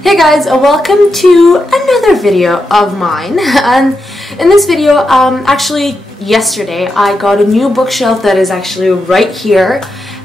Hey guys, uh, welcome to another video of mine. And in this video, um, actually yesterday, I got a new bookshelf that is actually right here.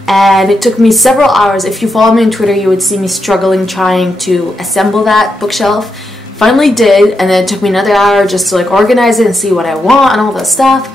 And it took me several hours. If you follow me on Twitter, you would see me struggling trying to assemble that bookshelf. Finally did, and then it took me another hour just to like organize it and see what I want and all that stuff.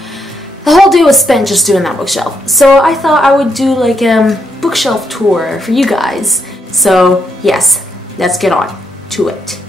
The whole day was spent just doing that bookshelf. So I thought I would do like a um, bookshelf tour for you guys. So yes, let's get on to it.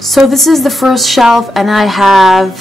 So this is the first shelf and I have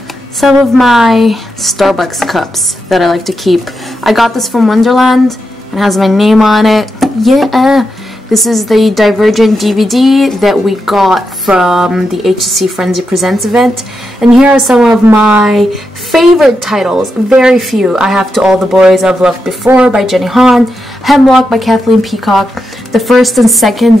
some of my Starbucks cups that I like to keep. I got this from Wonderland and has my name on it. Yeah. This is the Divergent DVD that we got from the HCC Frenzy Presents event. And here are some of my favorite titles, very few. I have To All the Boys I've Loved Before by Jenny Han, Hemlock by Kathleen Peacock, the first and second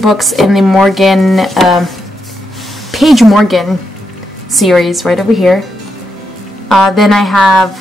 books in the Morgan, uh, Page Morgan series right over here. Uh, then I have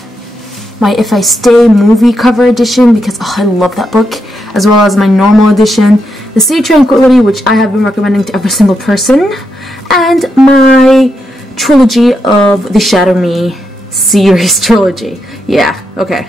my If I Stay movie cover edition because oh, I love that book, as well as my normal edition, The Sea Tranquility, which I have been recommending to every single person, and my trilogy of the Shatter Me series trilogy. Yeah, okay.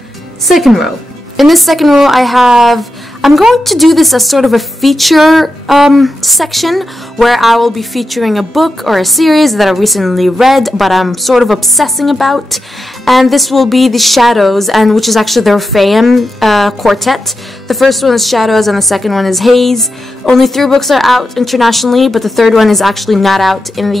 Second row. In this second row, I have I'm going to do this as sort of a feature um, section where I will be featuring a book or a series that I recently read but I'm sort of obsessing about and this will be The Shadows and which is actually the Rephaim uh, quartet. The first one is Shadows and the second one is Haze. Only three books are out internationally but the third one is actually not out in the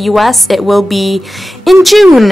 US. It will be in June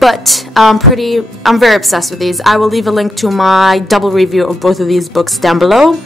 but I'm pretty I'm very obsessed with these. I will leave a link to my double review of both of these books down below.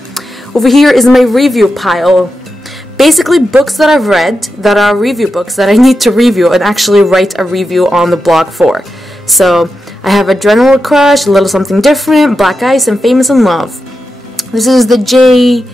Over here is my review pile. Basically books that I've read that are review books that I need to review and actually write a review on the blog for. So I have Adrenaline Crush, A Little Something Different, Black Ice, and Famous in Love. This is the J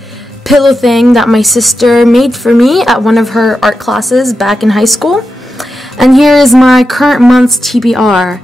pillow thing that my sister made for me at one of her art classes back in high school. And here is my current month's TBR.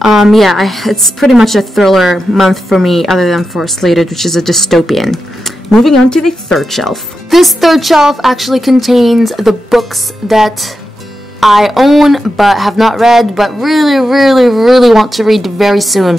Um, yeah, I, it's pretty much a thriller month for me other than for Slated, which is a dystopian. Moving on to the third shelf. This third shelf actually contains the books that I own but have not read but really really really want to read very soon.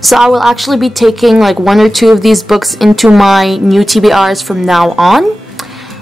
So I will actually be taking like one or two of these books into my new TBRs from now on.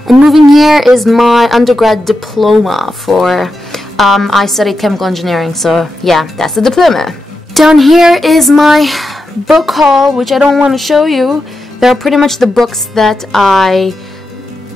And moving here is my undergrad diploma for um, I studied chemical engineering so yeah that's the diploma. Down here is my book haul which I don't want to show you they're pretty much the books that I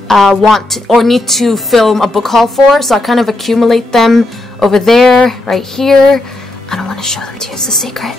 uh, want or need to film a book haul for. So I kind of accumulate them over there, right here. I don't want to show them to you, it's a secret.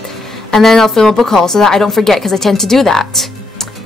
And then I'll film a book haul so that I don't forget because I tend to do that.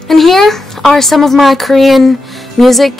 And here are some of my Korean music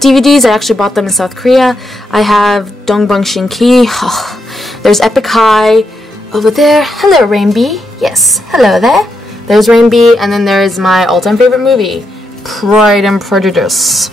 DVDs. I actually bought them in South Korea. I have Dongbang Shinki. Oh, there's Epic High over there. Hello, Rainby. Yes, hello there. There's Rainby, and then there's my all-time favorite movie, Pride and Prejudice.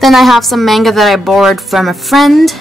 Then I have some manga that I borrowed from a friend.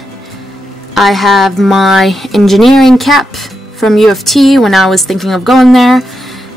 I have my engineering cap from U of T when I was thinking of going there.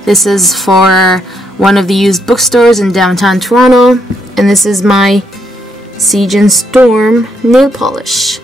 This is for one of the used bookstores in downtown Toronto. And this is my Siege and Storm nail polish.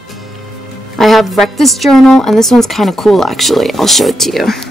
I have this journal, and this one's kind of cool actually. I'll show it to you.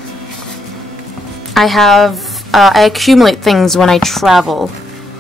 I have, uh, I accumulate things when I travel.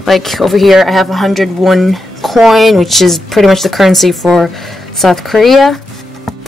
Like over here I have 101 coin, which is pretty much the currency for South Korea.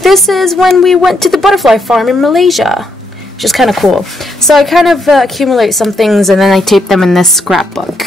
This is when we went to the butterfly farm in Malaysia, which is kind of cool. So I kind of uh, accumulate some things and then I tape them in this scrapbook.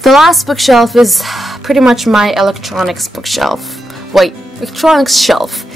The last bookshelf is pretty much my electronics bookshelf. Wait, electronics shelf.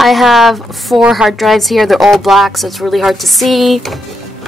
I have four hard drives here. They're all black, so it's really hard to see.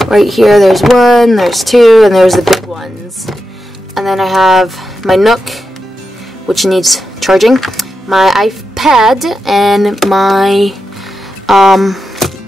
Right here, there's one, there's two, and there's the big ones. And then I have my Nook, which needs charging, my iPad, and my, um,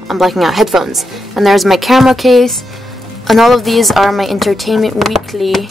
I'm blacking out, headphones. And there's my camera case, and all of these are my Entertainment Weekly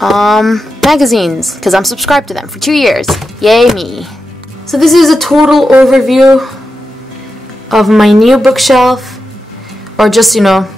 um, magazines, because I'm subscribed to them for two years. Yay me. So this is a total overview of my new bookshelf or just, you know,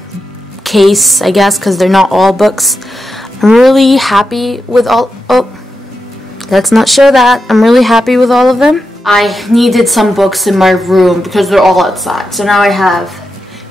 case, I guess, because they're not all books. I'm really happy with all, oh, let's not show that. I'm really happy with all of them. I needed some books in my room because they're all outside. So now I have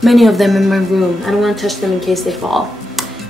many of them in my room. I don't want to touch them in case they fall.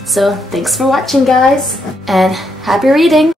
So thanks for watching guys and happy reading!